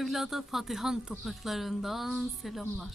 Evladı Fatihan topraklarından selamlar.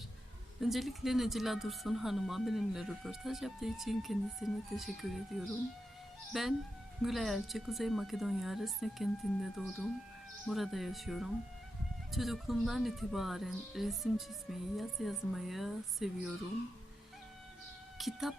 Öncelikle Necila Dursun Hanım'a benimle röportaj yaptığı için kendisine teşekkür ediyorum. Ben Gülay Elçi, Kuzey Makedonya Resne kentinde doğdum. Burada yaşıyorum. Çocukluğumdan itibaren resim çizmeyi, yaz yazmayı seviyorum. Kitap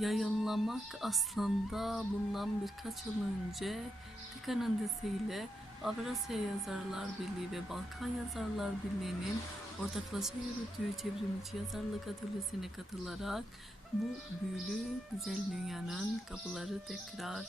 yayınlamak aslında bundan birkaç yıl önce Tikan'ın desteğiyle Avrasya Yazarlar Birliği ve Balkan Yazarlar Birliği'nin ortaklaşa yürüttüğü çevrimiçi yazarlık atölyesine katılarak bu büyülü güzel dünyanın kapıları tekrar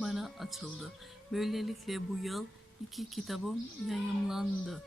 bana açıldı. Böylelikle bu yıl iki kitabım yayımlandı.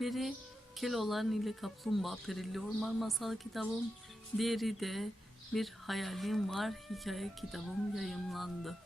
Biri Keloğlan ile Kaplumbağa Perili Orman Masal kitabım, diğeri de Bir Hayalim Var hikaye kitabım yayımlandı.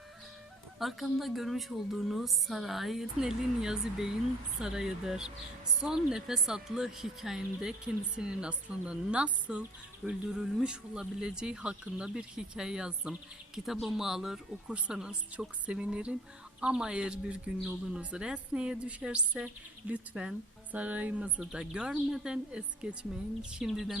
Arkamda görmüş olduğunuz saray Nelin Niyazi Bey'in sarayıdır. Son Nefes adlı hikayemde kendisinin aslında nasıl öldürülmüş olabileceği hakkında bir hikaye yazdım. Kitabımı alır okursanız çok sevinirim. Ama eğer bir gün yolunuz Resne'ye düşerse lütfen sarayımızı da görmeden es geçmeyin. Şimdiden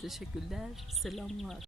teşekkürler, selamlar.